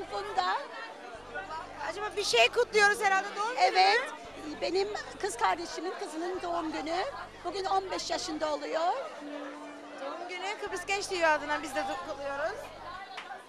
ismim Funda. Acaba bir şey kutluyoruz herhalde doğum günü Evet. Benim kız kardeşimin kızının doğum günü. Bugün 15 yaşında oluyor. Doğum günü Kıbrıs Genç Diyor adına biz de kutluyoruz.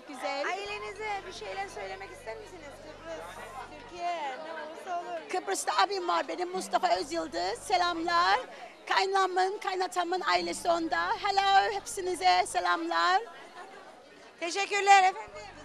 Güzel. Ailenize bir şeyler söylemek ister misiniz? Kıbrıs, Türkiye ne olursa olur. Kıbrıs'ta abim var benim Mustafa Özyıldız. Selamlar. Kaynamın, kaynatamın ailesi onda. Hello hepsinize selamlar. Teşekkürler efendim.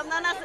Selamlar nasıl?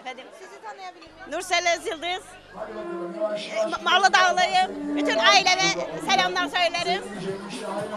Efendim? Sizi tanıyabilir miyim? Nursel Özyıldız. Marlı Dağlıyım. Bütün aileme selamlar söylerim.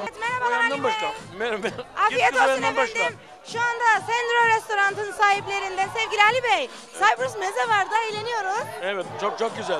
Evet, merhabalar Ali Bey. Merhaba. Afiyet olsun efendim. Şu anda Sendro Restoran'ın sahiplerinden sevgili Ali Bey. Cyprus meze var da eğleniyoruz. Evet çok çok güzel.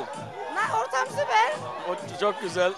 Na, ortam süper. O çok güzel.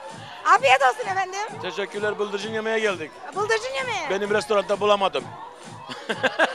Afiyet olsun efendim. Teşekkürler bıldırcın yemeğe geldik. Bıldırcın yemeği. Benim restoranda bulamadım.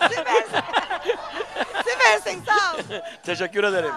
Süpersin. Teşekkür ederim.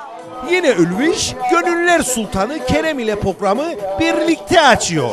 Yine Ülviş, Gönüller Sultanı Kerem ile programı birlikte açıyor.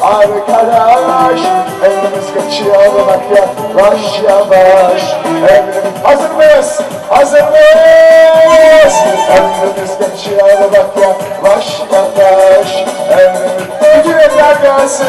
Arkadaş Elimiz geçiyor bak yavaş yavaş Emrimiz hazır mıyız? Hazır mıyız? Emrimiz geçiyor bak yavaş yavaş Emrimiz bütün eller gelsin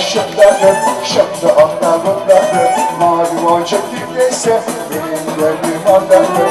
Şıklardır, şıklı anlamındadır Mavi boncuk dinleyse benim gönlüm anlamındadır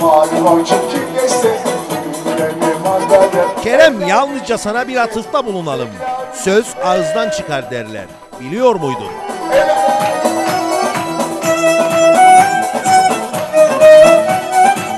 Mavi boncuk dinleyse benim gönlüm ondadır Kerem yalnızca sana bir atıfta bulunalım. Söz ağızdan çıkar derler. Biliyor muydun?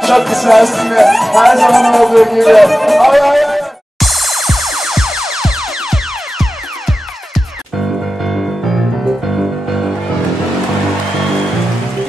Çok güzelsin ve her zaman olduğu gibi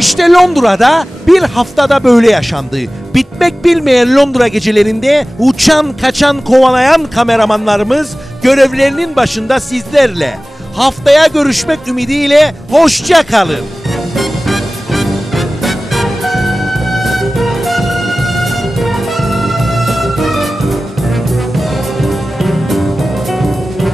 İşte Londra'da bir haftada böyle yaşandı. Bitmek bilmeyen Londra gecelerinde uçan, kaçan, kovalayan kameramanlarımız görevlerinin başında sizlerle. Haftaya görüşmek ümidiyle hoşça kalın.